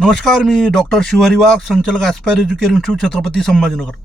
नमस्कार मी डॉक्टर शिवहरी वाघ संचालक aspire educare institute Chhatrapati Sambhajinagar.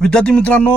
विद्यार्थी मित्रांनो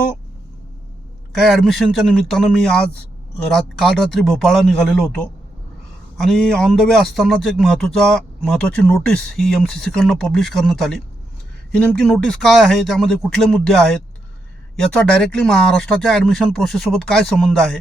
काय ॲडमिशनच्या निमित्तानं मी आज रात काल रात्री भोपाळला निघालेलो होतो. आणि ऑन द वे असतानाच एक महत्त्वाचा महत्त्वाची नोटीस ही एम सी सीकडनं पब्लिश करण्यात आली. ही नेमकी नोटीस काय आहे? त्यामध्ये कुठले मुद्दे आहेत? याचा डायरेक्टली महाराष्ट्राच्या ॲडमिशन प्रोसेससोबत काय संबंध आहे?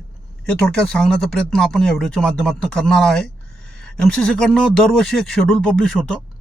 हे थोडक्यात सांगण्याचा प्रयत्न आपण या व्हिडिओच्या माध्यमातून करणार आहे. एम सी सीकडनं दरवर्षी एक शेड्यूल पब्लिश होतं.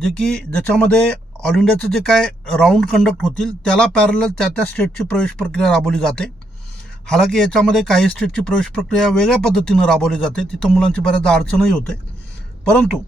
जे की ज्याच्यामध्ये ऑल इंडियाचं जे काय राऊंड कंडक्ट होतील त्याला पॅरल त्या त्या स्टेटची प्रवेश प्रक्रिया राबवली जाते. हालाकी याच्यामध्ये काही स्टेटची प्रवेश प्रक्रिया वेगळ्या पद्धतीनं राबवली जाते तिथं मुलांची बऱ्याचदा अडचणही होते. परंतु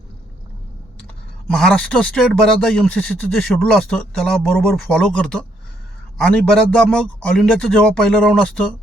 महाराष्ट्र स्टेट बऱ्याचदा एम सी सीचं जे शेड्यूल असतं त्याला बरोबर फॉलो करतं. आणि बऱ्याचदा मग ऑल इंडियाचं जेव्हा पहिलं राऊंड असतं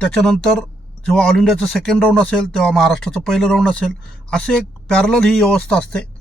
त्याच्यानंतर जेव्हा ऑल इंडियाचं सेकंड राऊंड असेल तेव्हा महाराष्ट्राचं पहिलं राऊंड असेल असे एक पॅरल ही व्यवस्था असते.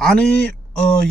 आणि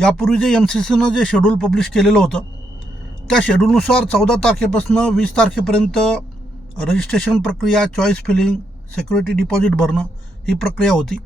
यापूर्वी जे एम सी सीनं जे शेड्यूल पब्लिश केलेलं होतं त्या शेड्यूलनुसार चौदा तारखेपासून वीस तारखेपर्यंत रजिस्ट्रेशन प्रक्रिया चॉईस फिलिंग सिक्युरिटी डिपॉझिट भरणं ही प्रक्रिया होती.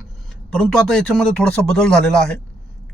परंतु आता याच्यामध्ये थोडासा बदल झालेला आहे.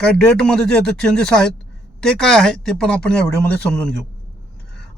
काय डेटमध्ये जे आता चेंजेस आहेत ते काय आहे ते पण आपण या व्हिडिओमध्ये समजून घेऊ.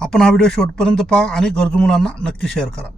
आपण हा व्हिडिओ शेवटपर्यंत पहा आणि गरजू मुलांना नक्की शेअर करा.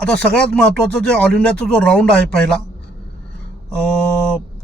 आता सगळ्यात महत्त्वाचं जे ऑल इंडियाचा जो राऊंड आहे पहिला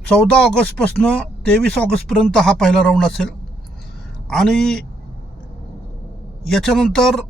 चौदा ऑगस्टपासनं तेवीस ऑगस्टपर्यंत हा पहिला राऊंड असेल. आणि याच्यानंतर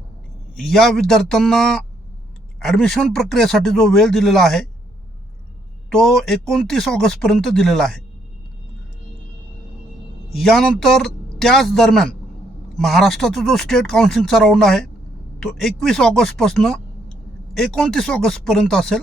या विद्यार्थ्यांना ॲडमिशन प्रक्रियेसाठी जो वेळ दिलेला आहे तो एकोणतीस ऑगस्टपर्यंत दिलेला आहे. यानंतर त्याच दरम्यान महाराष्ट्राचा जो स्टेट काउन्सिलिंगचा राऊंड आहे तो एकवीस ऑगस्टपासनं एकोणतीस ऑगस्टपर्यंत असेल.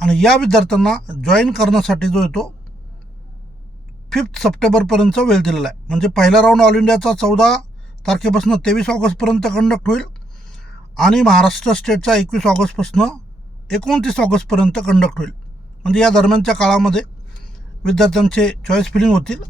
आणि या विद्यार्थ्यांना जॉईन करण्यासाठी जो येतो फिफ्थ सप्टेंबरपर्यंत वेळ दिलेला आहे. म्हणजे पहिला राऊंड ऑल इंडियाचा चौदा तारखेपासून तेवीस ऑगस्टपर्यंत कंडक्ट होईल आणि महाराष्ट्र स्टेटचा एकवीस ऑगस्टपासून एकोणतीस ऑगस्टपर्यंत कंडक्ट होईल म्हणजे या दरम्यानच्या काळामध्ये विद्यार्थ्यांचे चॉईस फिलिंग होतील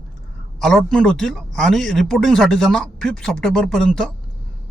अलॉटमेंट होतील आणि रिपोर्टिंगसाठी त्यांना फिफ्थ सप्टेंबरपर्यंत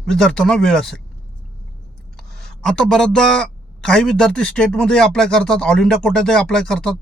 विद्यार्थ्यांना वेळ असेल. आता बऱ्याचदा काही विद्यार्थी स्टेटमध्ये अप्लाय करतात ऑल इंडिया कोट्यातही अप्लाय करतात.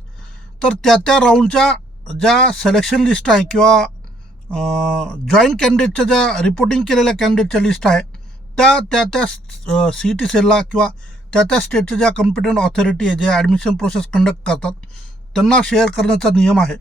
तर त्या त्या राऊंडच्या ज्या सिलेक्शन लिस्ट आहे किंवा जॉईंट कॅन्डिडेटच्या ज्या रिपोर्टिंग केलेल्या कॅन्डिडेटच्या लिस्ट आहे त्या त्या त्या सी टी सेलला किंवा त्या त्या स्टेटच्या ज्या कॉम्पिटंट ऑथॉरिटी आहे जे ॲडमिशन प्रोसेस कंडक्ट करतात त्यांना शेअर करण्याचा नियम आहे.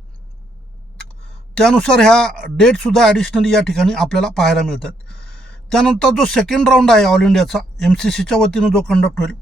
त्यानुसार ह्या डेटसुद्धा ॲडिशनली या ठिकाणी आपल्याला पाहायला मिळतात. त्यानंतर जो सेकंड राऊंड आहे ऑल इंडियाचा एम सी सीच्या वतीनं जो कंडक्ट होईल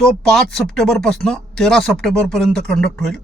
तो पाच सप्टेंबरपासनं तेरा सप्टेंबरपर्यंत कंडक्ट होईल.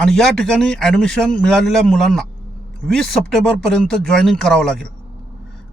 आणि या ठिकाणी ॲडमिशन मिळालेल्या मुलांना वीस सप्टेंबरपर्यंत जॉईनिंग करावं लागेल.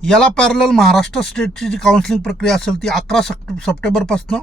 याला पॅरल महाराष्ट्र स्टेटची जी काउन्सिलिंग प्रक्रिया असेल ती अकरा सप्ट सप्टेंबरपासून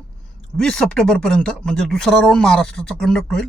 वीस सप्टेंबरपर्यंत म्हणजे दुसरा राऊंड महाराष्ट्राचा कंडक्ट होईल.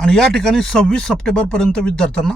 आणि या ठिकाणी सव्वीस सप्टेंबरपर्यंत विद्यार्थ्यांना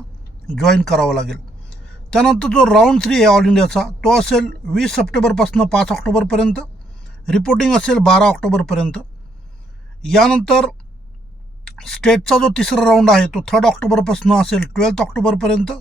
जॉईन करावं लागेल. त्यानंतर जो राऊंड थ्री आहे ऑल इंडियाचा तो असेल वीस सप्टेंबरपासून पाच ऑक्टोबरपर्यंत. रिपोर्टिंग असेल बारा ऑक्टोबरपर्यंत. यानंतर स्टेटचा जो तिसरा राऊंड आहे तो थर्ड ऑक्टोबरपासून असेल ट्वेल्थ ऑक्टोबरपर्यंत.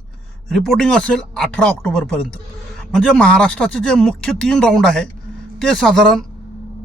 रिपोर्टिंग असेल अठरा ऑक्टोबरपर्यंत. म्हणजे महाराष्ट्राचे जे मुख्य तीन राऊंड आहे ते साधारण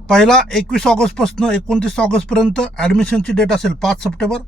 पहिला एकवीस ऑगस्टपासून एकोणतीस ऑगस्टपर्यंत ॲडमिशनची डेट असेल पाच सप्टेंबर.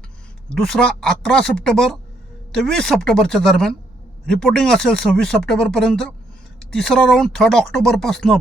दुसरा अकरा सप्टेंबर ते वीस सप्टेंबरच्या दरम्यान रिपोर्टिंग असेल सव्वीस सप्टेंबरपर्यंत. तिसरा राऊंड थर्ड ऑक्टोबरपासनं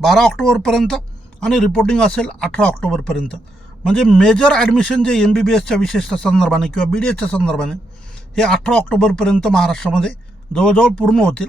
बारा ऑक्टोबरपर्यंत आणि रिपोर्टिंग असेल अठरा ऑक्टोबरपर्यंत. म्हणजे मेजर ॲडमिशन जे एम बी बी एसच्या विशेषतः संदर्भाने किंवा बी डी एसच्या संदर्भाने हे अठरा ऑक्टोबरपर्यंत महाराष्ट्रामध्ये जवळजवळ पूर्ण होतील.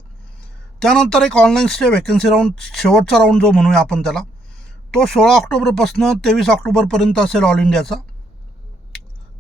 त्यानंतर एक ऑनलाईन स्टे वॅकन्सी राऊंड शेवटचा राऊंड जो म्हणूया आपण त्याला तो सोळा ऑक्टोबरपासून तेवीस ऑक्टोबरपर्यंत असेल ऑल इंडियाचा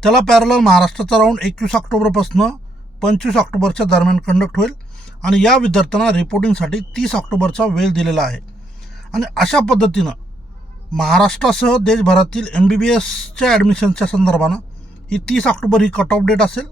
त्याला पॅरल महाराष्ट्राचा राऊंड एकवीस ऑक्टोबरपासून पंचवीस ऑक्टोबरच्या दरम्यान कंडक्ट होईल आणि या विद्यार्थ्यांना रिपोर्टिंगसाठी तीस ऑक्टोबरचा वेळ दिलेला आहे. आणि अशा पद्धतीनं महाराष्ट्रासह देशभरातील एम बी बी एसच्या ॲडमिशनच्या संदर्भानं ही तीस ऑक्टोबर ही कट ऑफ डेट असेल.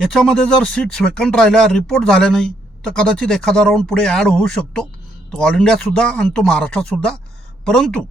याच्यामध्ये जर सीट्स वेकंट राहिल्या रिपोर्ट झाल्या नाही तर कदाचित एखादा राऊंड पुढे ॲड होऊ शकतो. तो ऑल इंडियातसुद्धा आणि तो महाराष्ट्रातसुद्धा परंतु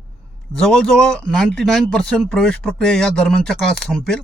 जवळजवळ नाईंटी नाईन पर्सेंट प्रवेश प्रक्रिया या दरम्यानच्या काळात संपेल.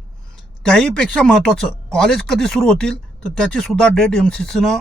त्याहीपेक्षा महत्त्वाचं कॉलेज कधी सुरू होतील तर त्याचीसुद्धा डेट एम सी सीनं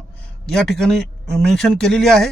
या ठिकाणी मेन्शन केलेली आहे.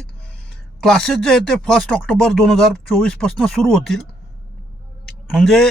क्लासेस जे आहेत ते फर्स्ट ऑक्टोबर दोन हजार चोवीसपासून सुरू होतील. म्हणजे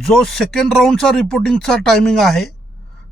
जो सेकंड राऊंडचा रिपोर्टिंगचा टायमिंग आहे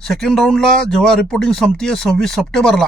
सेकंड राऊंडला जेव्हा रिपोर्टिंग संपते सव्वीस सप्टेंबरला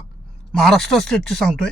महाराष्ट्र स्टेटची सांगतोय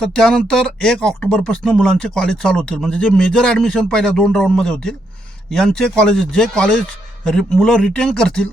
तर त्यानंतर एक ऑक्टोबरपासून मुलांचे कॉलेज चालू होतील. म्हणजे जे मेजर ॲडमिशन पहिल्या दोन राऊंडमध्ये होतील यांचे कॉलेजेस जे कॉलेज रि मुलं रिटेन करतील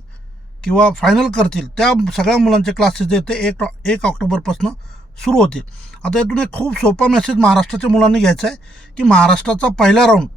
किंवा फायनल करतील त्या सगळ्या मुलांचे क्लासेस जे ते एक एक ऑक्टोबरपासून सुरू होतील आता यातून एक खूप सोपा मेसेज महाराष्ट्राच्या मुलांनी घ्यायचा आहे की महाराष्ट्राचा पहिला राऊंड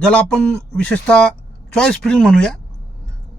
ज्याला आपण विशेषतः चॉईस फिलिंग म्हणूया.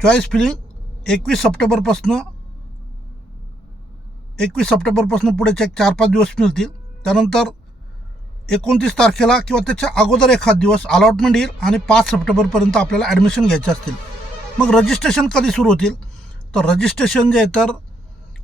चॉईस फिलिंग एकवीस सप्टेंबरपासून एकवीस सप्टेंबरपासून पुढेचे एक चार पाच दिवस मिळतील. त्यानंतर एकोणतीस तारखेला किंवा त्याच्या अगोदर एखाद दिवस अलॉटमेंट येईल आणि पाच सप्टेंबरपर्यंत आपल्याला ॲडमिशन घ्यायचे असतील. मग रजिस्ट्रेशन कधी सुरू होतील? तर रजिस्ट्रेशन जे आहे तर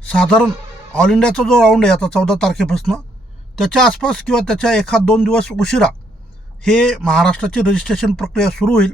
साधारण ऑल इंडियाचा जो राऊंड आहे आता चौदा तारखेपासून त्याच्या आसपास किंवा त्याच्या एखाद दोन दिवस उशिरा हे महाराष्ट्राची रजिस्ट्रेशन प्रक्रिया सुरू होईल.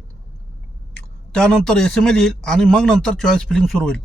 त्यानंतर एस एम एल येईल आणि मग नंतर चॉईस फिलिंग सुरू होईल.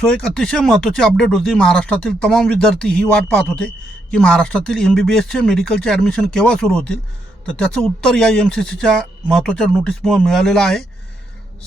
सो एक अतिशय महत्त्वाची अपडेट होती. महाराष्ट्रातील तमाम विद्यार्थी ही वाट पाहत होते की महाराष्ट्रातील एम बी बी एसचे मेडिकलचे ॲडमिशन केव्हा सुरू होतील? तर त्याचं उत्तर या एम सी सीच्या महत्त्वाच्या नोटीसमुळे मिळालेलं आहे.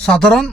साधारण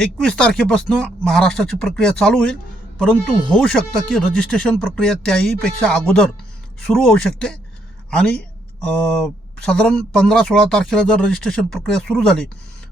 एकवीस तारखेपासून महाराष्ट्राची प्रक्रिया चालू होईल. परंतु होऊ शकतं की रजिस्ट्रेशन प्रक्रिया त्याहीपेक्षा अगोदर सुरू होऊ शकते. आणि साधारण पंधरा सोळा तारखेला जर रजिस्ट्रेशन प्रक्रिया सुरू झाली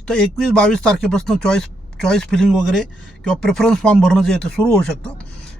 तर एकवीस बावीस तारखेपासून चॉईस चॉईस फिलिंग वगैरे किंवा प्रेफरन्स फॉर्म भरणं जे आहे ते सुरू होऊ शकतं.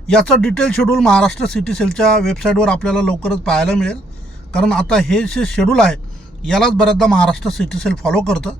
याचं डिटेल शेड्यूल महाराष्ट्र सिटी सेलच्या वेबसाईटवर आपल्याला लवकरच पाहायला मिळेल. कारण आता हे जे शेड्यूल आहे यालाच बऱ्याचदा महाराष्ट्र सिटी सेल फॉलो करतं.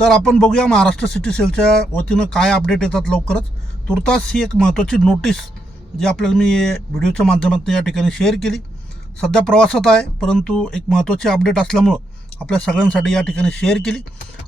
तर आपण बघूया महाराष्ट्र सिटी सेलच्या वतीनं काय अपडेट येतात लवकरच. तुर्तास ही एक महत्त्वाची नोटीस जी आपल्याला मी व्हिडिओच्या माध्यमातून या ठिकाणी शेअर केली. सध्या प्रवासात आहे परंतु एक महत्त्वाची अपडेट असल्यामुळं आपल्या सगळ्यांसाठी या ठिकाणी शेअर केली.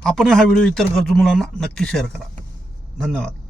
आपण हा व्हिडिओ इतर गरजू मुलांना नक्की शेअर करा. धन्यवाद.